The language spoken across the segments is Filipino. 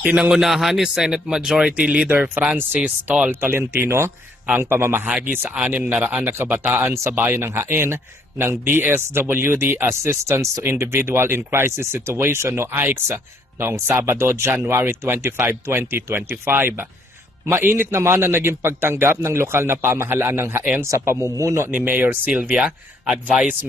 Pinangunahan ni Senate Majority Leader Francis Tol Tolentino ang pamamahagi sa anim na raan na kabataan sa bayan ng Hain ng DSWD Assistance to Individual in Crisis Situation o AICS noong Sabado, January 25, 2025. Mainit naman ang naging pagtanggap ng lokal na pamahalaan ng Haen sa pamumuno ni Mayor Silvia at Vice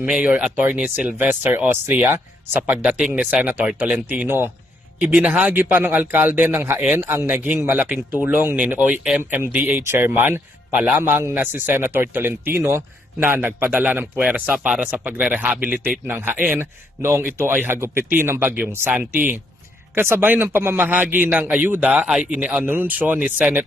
Mayor Attorney Sylvester Austria sa pagdating ni Senator Tolentino. Ibinahagi pa ng alkalde ng Haen ang naging malaking tulong ni Noy MMDA Chairman pa lamang na si Senator Tolentino na nagpadala ng puwersa para sa pagre-rehabilitate ng Haen noong ito ay hagupitin ng bagyong Santi. Kasabay ng pamamahagi ng ayuda ay inianunsyo ni Senate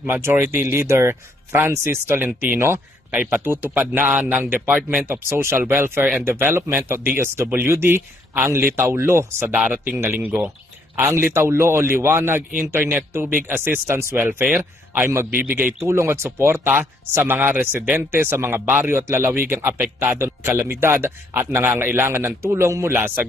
Majority Leader Francis Tolentino na ipatutupad na ng Department of Social Welfare and Development o DSWD ang Litaulo sa darating na linggo. Ang Litaulo o Liwanag Internet Tubig Assistance Welfare ay magbibigay tulong at suporta sa mga residente sa mga baryo at lalawigang apektado ng kalamidad at nangangailangan ng tulong mula sa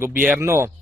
gobyerno.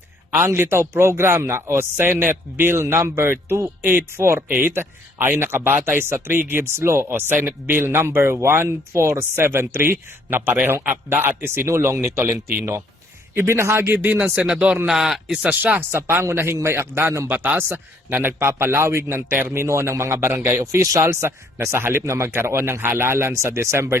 Ang Litaw program na o Senate Bill number 2848 ay nakabatay sa 3 Gibbs Law o Senate Bill number 1473 na parehong akda at isinulong ni Tolentino. Ibinahagi din ng senador na isa siya sa pangunahing may akda ng batas na nagpapalawig ng termino ng mga barangay officials na sa halip na magkaroon ng halalan sa December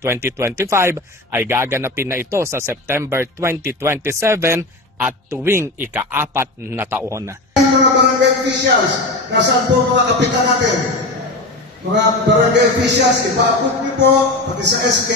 2025 ay gaganapin na ito sa September 2027 at tuwing ikaapat na taon. Mga barangay officials, nasaan po mga kapitan natin? Mga barangay officials, ipaabot niyo po, pati sa SK,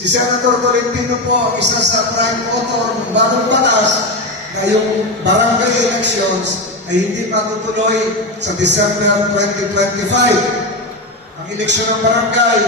si Senator Tolentino po, isa sa prime author ng bagong batas na yung barangay elections ay hindi matutuloy sa December 2025. Ang eleksyon ng barangay,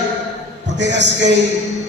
pati SK,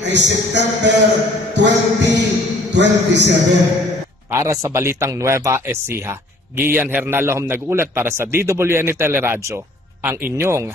ay September 2027. Para sa Balitang Nueva Ecija, Gian Hernalahom nag-ulat para sa DWN Teleradyo, ang inyong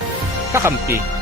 kakampi.